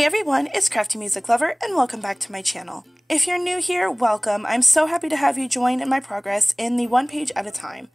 Hey everyone, it's Crafty Music Lover and welcome back to my channel. If you're new here, welcome. I'm so happy to have you join in my progress in the one page at a time.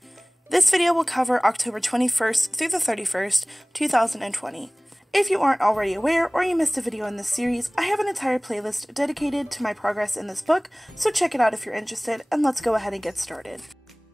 This video will cover October 21st through the 31st, 2020. If you aren't already aware or you missed a video in this series, I have an entire playlist dedicated to my progress in this book, so check it out if you're interested and let's go ahead and get started.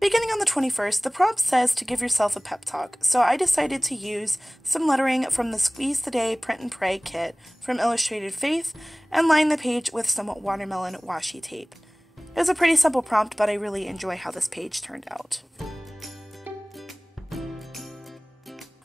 Beginning on the 21st, the prompt says to give yourself a pep talk, so I decided to use some lettering from the Squeeze the Day Print and Pray kit from Illustrated Faith and line the page with some watermelon washi tape. It was a pretty simple prompt, but I really enjoy how this page turned out.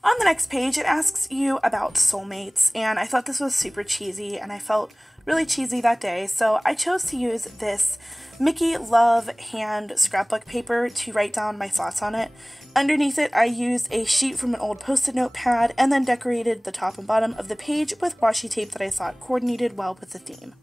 On the next page, it asks you about soulmates, and I thought this was super cheesy, and I felt really cheesy that day, so I chose to use this Mickey Love hand scrapbook paper to write down my thoughts on it. Underneath it, I used a sheet from an old post-it note pad and then decorated the top and bottom of the page with washi tape that I thought coordinated well with the theme.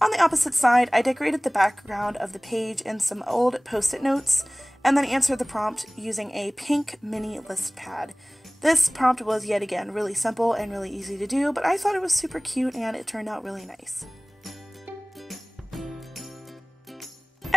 On the opposite side, I decorated the background of the page in some old post-it notes and then answered the prompt using a pink mini list pad. This prompt was yet again really simple and really easy to do, but I thought it was super cute and it turned out really nice.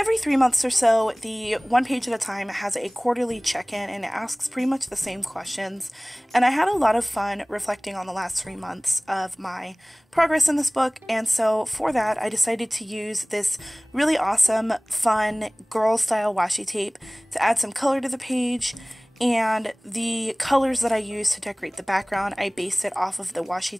Every three months or so, the One Page at a Time has a quarterly check-in and it asks pretty much the same questions. And I had a lot of fun reflecting on the last three months of my progress in this book. And so for that, I decided to use this really awesome, fun, girl-style washi tape to add some color to the page and the colors that I use to decorate the background, I based it off of the washi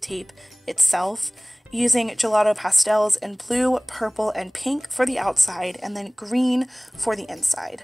tape itself using gelato pastels in blue, purple, and pink for the outside, and then green for the inside.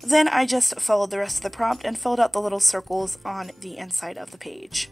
Then I just followed the rest of the prompt and filled out the little circles on the inside of the page.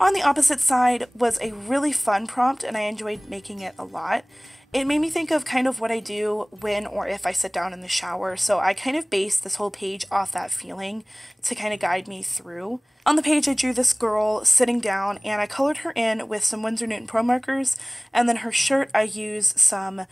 On the opposite side was a really fun prompt and I enjoyed making it a lot. It made me think of kind of what I do when or if I sit down in the shower, so I kind of based this whole page off that feeling to kind of guide me through. On the page, I drew this girl sitting down and I colored her in with some Winsor Newton Pro markers, and then her shirt, I used some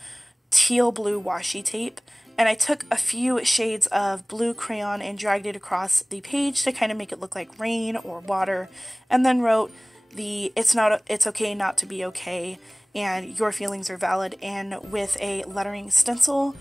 teal blue washi tape. And I took a few shades of blue crayon and dragged it across the page to kind of make it look like rain or water, and then wrote the it's not it's okay not to be okay and your feelings are valid and with a lettering stencil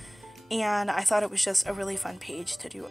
and I thought it was just a really fun page to do.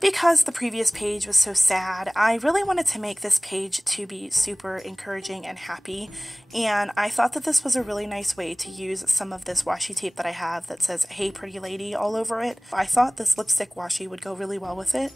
Because the previous page was so sad, I really wanted to make this page to be super encouraging and happy, and I thought that this was a really nice way to use some of this washi tape that I have that says, hey pretty lady all over it. I thought this lipstick washi would go really well with it,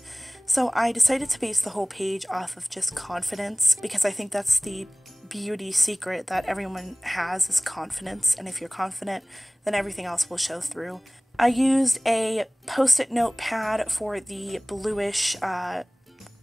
so I decided to base the whole page off of just confidence, because I think that's the beauty secret that everyone has is confidence, and if you're confident, then everything else will show through. I used a post-it note pad for the bluish uh,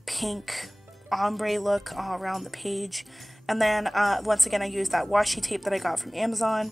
pink ombre look all around the page. And then uh, once again I used that washi tape that I got from Amazon.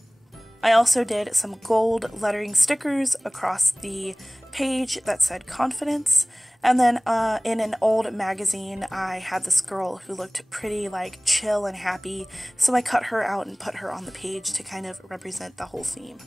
I also did some gold lettering stickers across the page that said confidence and then uh, in an old magazine, I had this girl who looked pretty like chill and happy, so I cut her out and put her on the page to kind of represent the whole theme.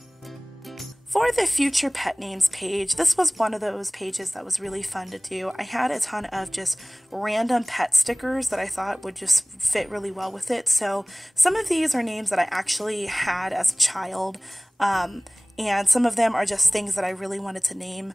For the future pet names page, this was one of those pages that was really fun to do. I had a ton of just random pet stickers that I thought would just fit really well with it. So some of these are names that I actually had as a child, um, and some of them are just things that I really wanted to name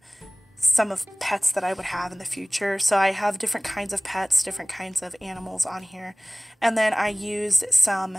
some of pets that I would have in the future. So I have different kinds of pets, different kinds of animals on here. And then I used some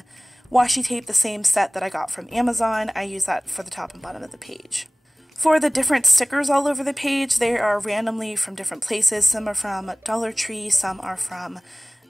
washi tape, the same set that I got from Amazon. I use that for the top and bottom of the page. For the different stickers all over the page, they are randomly from different places. Some are from Dollar Tree, some are from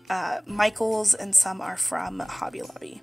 uh, Michael's, and some are from Hobby Lobby.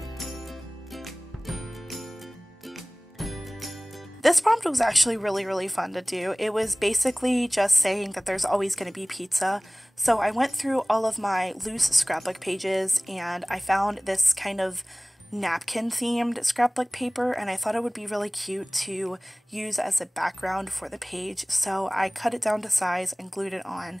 This prompt was actually really, really fun to do. It was basically just saying that there's always going to be pizza. So I went through all of my loose scrapbook pages and I found this kind of napkin themed scrapbook paper and I thought it would be really cute to use as a background for the page. So I cut it down to size and glued it on.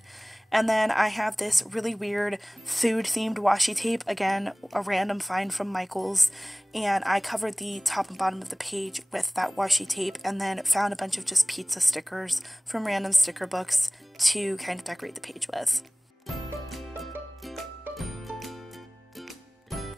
And then I have this really weird food themed washi tape, again, a random find from Michaels. And I covered the top and bottom of the page with that washi tape and then found a bunch of just pizza stickers from random sticker books to kind of decorate the page with.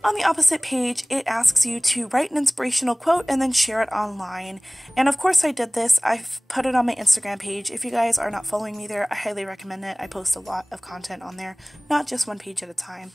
On the opposite page, it asks you to write an inspirational quote and then share it online. And of course I did this. I've put it on my Instagram page. If you guys are not following me there, I highly recommend it. I post a lot of content on there, not just one page at a time.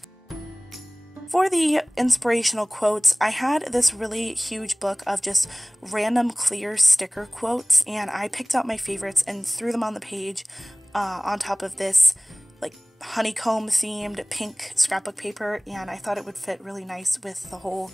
For the inspirational quotes, I had this really huge book of just random clear sticker quotes, and I picked out my favorites and threw them on the page uh, on top of this like honeycomb themed pink scrapbook paper and I thought it would fit really nice with the whole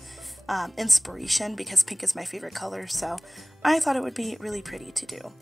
um, inspiration because pink is my favorite color so I thought it would be really pretty to do.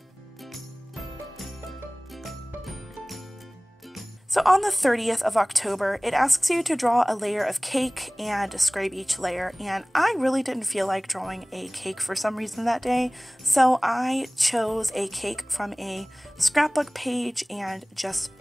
So on the 30th of October, it asks you to draw a layer of cake and describe each layer, and I really didn't feel like drawing a cake for some reason that day, so I chose a cake from a scrapbook page and just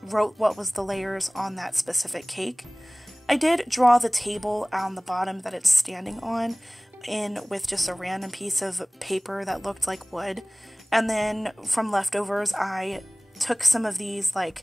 wrote what was the layers on that specific cake. I did draw the table on the bottom that it's standing on in with just a random piece of paper that looked like wood. And then from leftovers, I took some of these like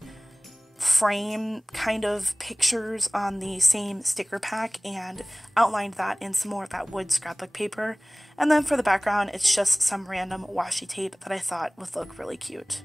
frame kind of pictures on the same sticker pack and outlined that in some more of that wood scrapbook paper. And then for the background, it's just some random washi tape that I thought would look really cute.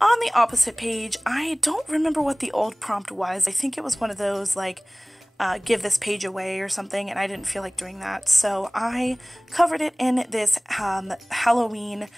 On the opposite page, I don't remember what the old prompt was. I think it was one of those like uh, give this page away or something, and I didn't feel like doing that. So I covered it in this um, Halloween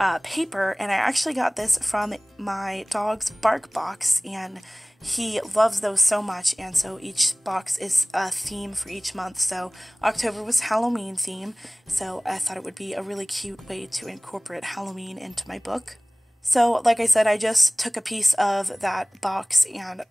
uh, paper, and I actually got this from my dog's bark box, and he loves those so much, and so each box is a theme for each month. So October was Halloween theme, so I thought it would be a really cute way to incorporate Halloween into my book. So, like I said, I just took a piece of that box and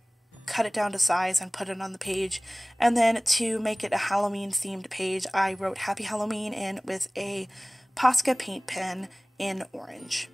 cut it down to size and put it on the page. And then to make it a Halloween themed page, I wrote Happy Halloween in with a Posca paint pen in orange.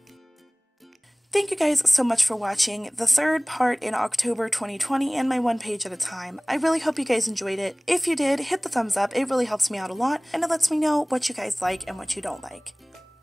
Thank you guys so much for watching the third part in October 2020 and my one page at a time. I really hope you guys enjoyed it. If you did, hit the thumbs up. It really helps me out a lot and it lets me know what you guys like and what you don't like.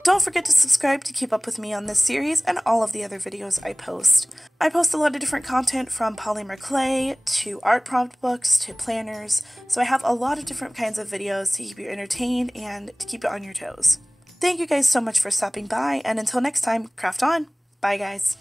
Don't forget to subscribe to keep up with me on this series and all of the other videos I post. I post a lot of different content from polymer clay to art prompt books to planners, so I have a lot of different kinds of videos to keep you entertained and to keep you on your toes. Thank you guys so much for stopping by, and until next time, craft on! Bye guys!